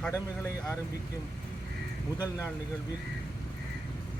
கடமைகளை ஆரம்பிக்கும் முதல் நாள் நிகழ்வில்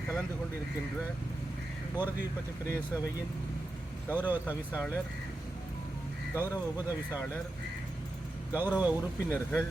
கலந்து கொண்டிருக்கின்ற போர்தீபச்ச பிரதேசவையின் கௌரவ தவிசாளர் கௌரவ உபதவிசாளர் கௌரவ உறுப்பினர்கள்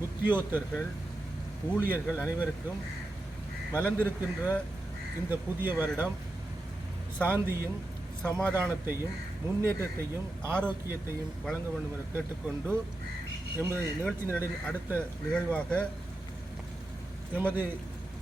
உத்தியோகத்தர்கள் ஊழியர்கள் அனைவருக்கும் மலர்ந்திருக்கின்ற இந்த புதிய வருடம் சாந்தியும் சமாதானத்தையும் முன்னேற்றத்தையும் ஆரோக்கியத்தையும் வழங்க வேண்டும் என கேட்டுக்கொண்டு எமது நிகழ்ச்சி நிரலின் அடுத்த நிகழ்வாக எமது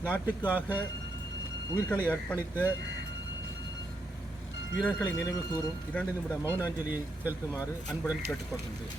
நாட்டுக்காக உயிர்களை அர்ப்பணித்த வீரர்களை நினைவு கூறும் இரண்டு நிமிட மௌன அஞ்சலியை செலுத்துமாறு அன்புடன் கேட்டுக்கொள்கின்றேன்.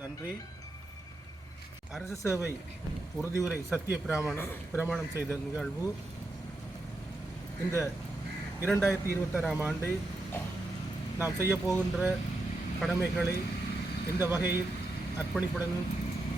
நன்றி. அரசு சேவை உறுதியுரை சத்திய பிரமாணம் பிரமாணம் செய்த நிகழ்வு. இந்த இரண்டாயிரத்தி இருபத்தாறாம் ஆண்டு நாம் செய்ய போகின்ற கடமைகளை எந்த வகையில் அர்ப்பணிப்புடன்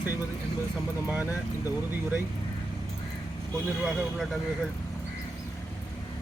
செய்வது என்பது சம்பந்தமான இந்த உறுதியுரை பொது நிர்வாக உள்ளாட்ட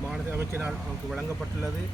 மாநில அமைச்சினால் நமக்கு வழங்கப்பட்டுள்ளது.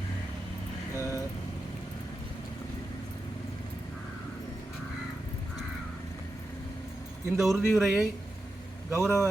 இந்த உறுதியுரையை கௌரவ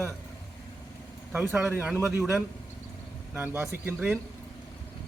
தவிசாளரின் அனுமதியுடன் நான் வாசிக்கின்றேன்.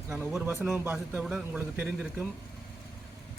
நான் ஒவ்வொரு வசனமும் வாசித்தவுடன் உங்களுக்கு தெரிந்திருக்கும்.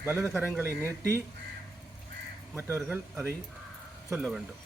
வலது கரங்களை நீட்டி மற்றவர்கள் அதை சொல்ல வேண்டும்.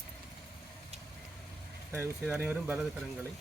தயவு செய்து அனைவரும் வலது கரங்களை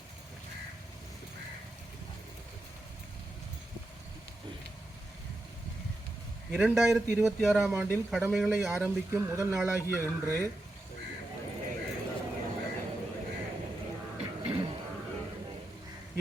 இரண்டாயிரத்தி இருபத்தி ஆறாம் ஆண்டின் கடமைகளை ஆரம்பிக்கும் முதல் நாளாகிய இன்று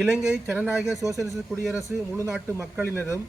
இலங்கை ஜனநாயக சோசியலிச குடியரசு முழு நாட்டு மக்களினதும்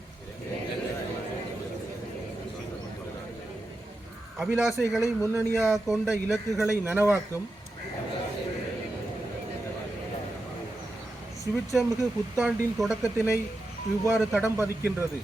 அபிலாசைகளை முன்னணியாக கொண்ட இலக்குகளை நனவாக்கும் சுவிச்சமிகு புத்தாண்டின் தொடக்கத்தினை இவ்வாறு தடம் பதிக்கின்றது.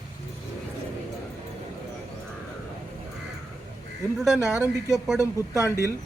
இன்றுடன் ஆரம்பிக்கப்படும் புத்தாண்டில்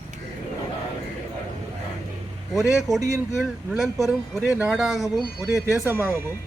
ஒரே கொடியின் கீழ் நிழல் பெறும் ஒரே நாடாகவும் ஒரே தேசமாகவும்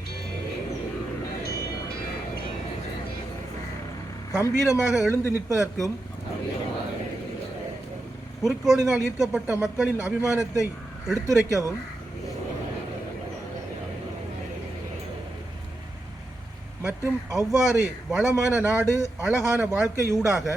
கம்பீரமாக எழுந்து நிற்பதற்கும் குறிக்கோளினால் ஈர்க்கப்பட்ட மக்களின் அபிமானத்தை எடுத்துரைக்கவும் மற்றும் அவ்வாறு வளமான நாடு அழகான வாழ்க்கையூடாக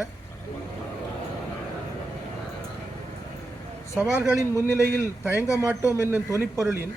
சவால்களின் முன்னிலையில் தயங்க மாட்டோம் என்னும் தொனிப்பொருளின்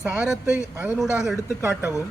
சாரத்தை அதனூடாக எடுத்துக்காட்டவும்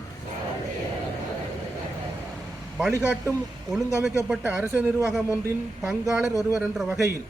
வழிகாட்டும் ஒழுங்கமைக்கப்பட்ட அரசு நிர்வாகம் ஒன்றின் பங்காளர் ஒருவர் என்ற வகையில்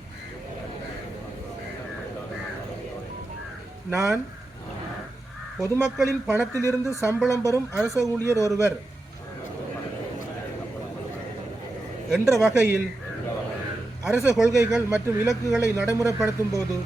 நான் பொதுமக்களின் பணத்திலிருந்து சம்பளம் பெறும் அரச ஊழியர் ஒருவர் என்ற வகையில் அரச கொள்கைகள் மற்றும் இலக்குகளை நடைமுறைப்படுத்தும் போது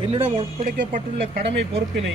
என்னிடம் ஒப்படைக்கப்பட்டுள்ள கடமை பொறுப்பினை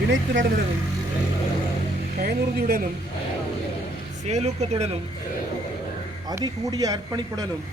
இணைத்து நடந்ததும் பயனுறுதியுடனும் செயலூக்கத்துடனும் அதிகூடிய அர்ப்பணிப்புடனும்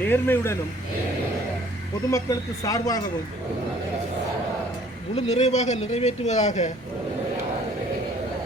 நேர்மையுடனும் பொதுமக்களுக்கு சார்பாகவும் முழு நிறைவாக நிறைவேற்றுவதாக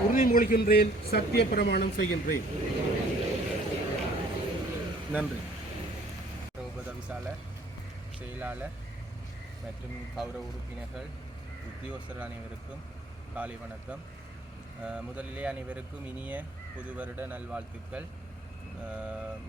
உறுதிமொழிகின்றேன் சத்திய பிரமாணம் செய்கின்றேன். நன்றி. உபதவிசாளர் செயலாளர் மற்றும் கௌரவ உறுப்பினர்கள் உத்தியோகஸ்தர் அனைவருக்கும் காலை வணக்கம். முதலிலே அனைவருக்கும் இனிய புது வருட நல்வாழ்த்துக்கள்.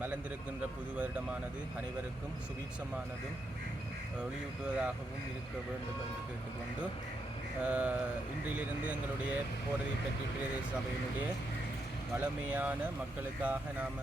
மலர்ந்திருக்கின்ற புது வருடமானது அனைவருக்கும் சுபீட்சமானதும் ஒளியூட்டுவதாகவும் இருக்க வேண்டும் என்று கேட்டுக்கொண்டு இன்றிலிருந்து எங்களுடைய போரதை பற்றி பிரதேச சபையினுடைய வளமையான மக்களுக்காக நாம்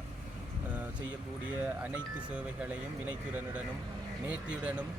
செய்யக்கூடிய அனைத்து சேவைகளையும் வினைத்திறனுடனும் நேர்த்தியுடனும்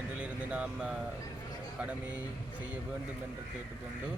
இன்றிலிருந்து நாம் கடமையை செய்ய வேண்டும் என்று கேட்டுக்கொண்டு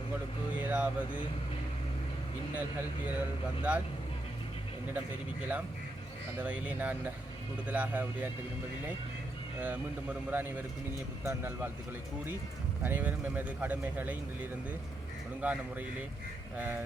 உங்களுக்கு ஏதாவது இன்னல்கள் துயர்கள் வந்தால் என்னிடம் தெரிவிக்கலாம். அந்த வகையிலே நான் கூடுதலாக உரையாற்ற விரும்பவில்லை. மீண்டும் ஒரு முறை அனைவருக்கும் இனிய புத்தாண்டு நல்வாழ்த்துக்களை கூறி அனைவரும் எமது கடமைகளை இன்றிலிருந்து ஒழுங்கான முறையிலே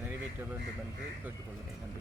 நிறைவேற்ற வேண்டும் என்று கேட்டுக்கொள்கிறேன். நன்றி.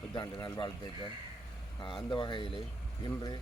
புத்தாண்டு நல்வாழ்த்துக்கள். அந்த வகையிலே இன்று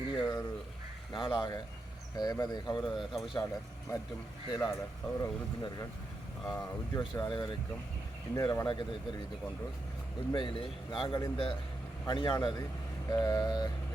இனிய ஒரு நாளாக எமது கௌரவ தவிசாளர் மற்றும் செயலாளர் கௌரவ உறுப்பினர்கள் உத்தியோகஸ்தர் அனைவருக்கும் இன்னொரு வணக்கத்தை தெரிவித்துக் கொண்டு உண்மையிலே நாங்கள் இந்த பணியானது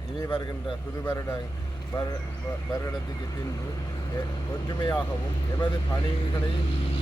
இனி வருகின்ற புது வருட வரு- வருடத்துக்கு பின்பு ஒற்றுமையாகவும் எமது பணிகளை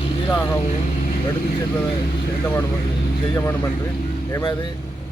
சீராகவும் எடுத்து செல்வதை செல்ல வேண்டும் செய்ய வேண்டும் என்று எமது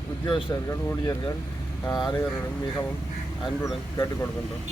உத்தியோகஸ்தர்கள் ஊழியர்கள் அனைவரிடம் மிகவும் அன்புடன் கேட்டுக்கொள்கின்றோம்.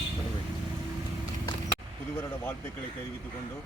புதுவருட வாழ்த்துக்களை தெரிவித்துக் கொண்டு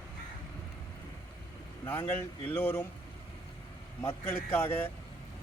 நாங்கள் எல்லோரும் மக்களுக்காக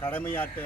கடமையாற்ற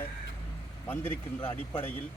வந்திருக்கின்ற அடிப்படையில்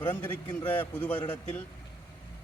பிறந்திருக்கின்ற புது வருடத்தில்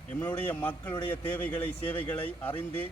எங்களுடைய மக்களுடைய தேவைகளை சேவைகளை அறிந்து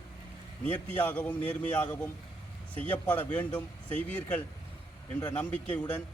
நேர்த்தியாகவும் நேர்மையாகவும் செய்யப்பட வேண்டும் செய்வீர்கள் என்ற நம்பிக்கையுடன்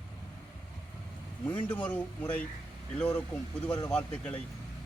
மீண்டும் ஒரு முறை எல்லோருக்கும் புது வருட வாழ்த்துக்களை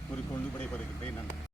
கூறிக்கொண்டு விடைபெறுகின்றேன். நன்றி.